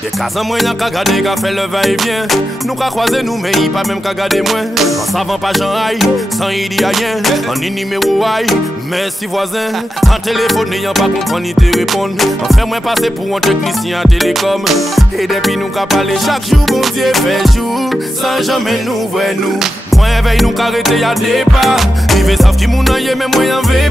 Des cas en moyen qu'a gardé qu'a fait le va-et-vient. Nous qu'a croisé nous mais il pas même qu'a gardé moins. En savant pas Jean Aïe, sans il dit rien. En ni numéro aïe, merci voisin. En téléphone n'ayant pas comprendre ni te répondre. En fait moins passer pour un technicien en télécom. Et depuis nous qu'a parlé chaque jour bon Dieu fait jour. Sans jamais nous voir nous. Moi veille nous qu'a arrêté y'a des pas. Veulent savent qui mon aïe mais moi y'en veux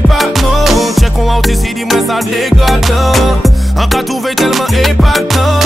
pas. Non, check on out ici dis moi ça dégradant. En cas trouvé tellement épatant, hein,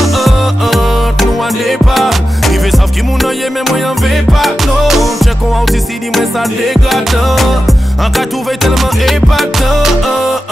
sav ki moun a ye men mwen yon vey pat no Mche kon a ou si si di mwen sa degradant An ka touve telman e patan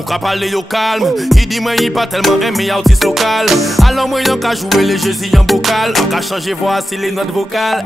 nous qu'à parler au calme. Il dit moi il pas tellement aimé autiste local. Alors moi y'en qu'à jouer les jeux en bocal. En qu'à changer voix si les notes vocales.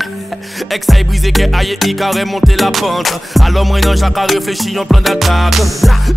Ex a brisé que aïe il a remonté la pente. Alors moi y'en Jacques a réfléchi en plan d'attaque.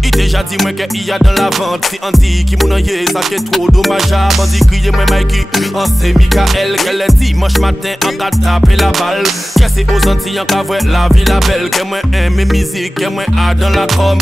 Il déjà dit moi qu'il y a dans la vente. Si on qui mon aïe ça qui est trop dommageable. On dit crier moi Mikey. On sait Michael qu'elle est dimanche matin en qu'à taper la balle. Que c'est aux Antilles en qu'à voir la vie la belle. Que moi aime musique, que moi a dans la com.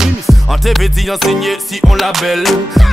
En TV dit enseigner si on la belle.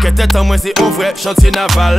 Que tête en moi c'est un vrai chantier naval.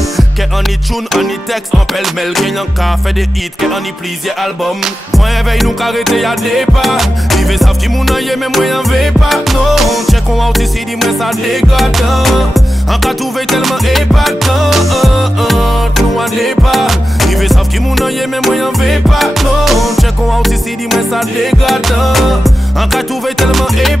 Que on y tune, on y texte, on pêle-mêle. Que y'en qu'à fait des hits, que on y plusieurs albums. Moi éveille nous qu'arrêter y'a des pas. Ils veulent savoir qui mon aïe mais moi y'en veux pas. Non, check on out ici, dis-moi ça dégradant. En cas trouvé tellement épatant, hein, hein, nous en départ. Ils veulent savoir qui mon aïe mais moi y'en veux pas. Non, check on out ici, dis-moi ça dégradant. En cas trouvé tellement épatant. Il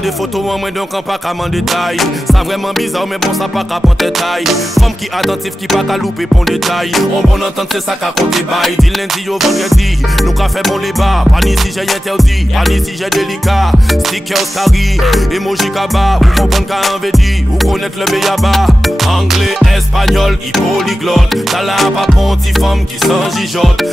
des photos en moins donc on pas qu'à détail. Ça vraiment bizarre mais bon ça pas qu'à porter taille. Femme qui attentif qui pas qu'à louper pour détail. On bon entendre c'est ça qu'à compter bail. Dit lundi au vendredi, nous qu'a fait bon les bas. Pas si j'ai interdit, pas si j'ai délicat. Stickers carry, emoji kaba. Ou comprendre qu'à en dit, ou connaître le béaba. Anglais, espagnol, y polyglotte. T'as là pas ponti femme qui s'en gijote.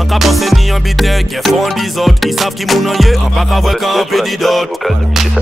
En cas pensé ni en bité, qui font des autres. Ils savent qui oeil, en pas qu'à voir qu'un pédidote.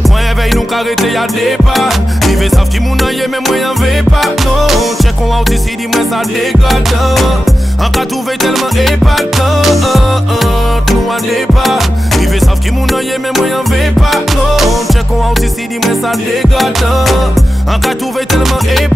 Moi éveille nous qu'arrêter y'a des pas. Ils savoir qui oeil, mais moi y'en veux pas. Non, check on out ici, dis-moi ça dégradant. En cas trouvé tellement épatant, hein, hein, nous en départ. Ils veulent savoir qui oeil, mais moi y'en veux pas. Non, check on out ici, dis-moi ça dégradant. En cas trouvé tellement épatant,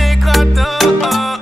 nem cantou.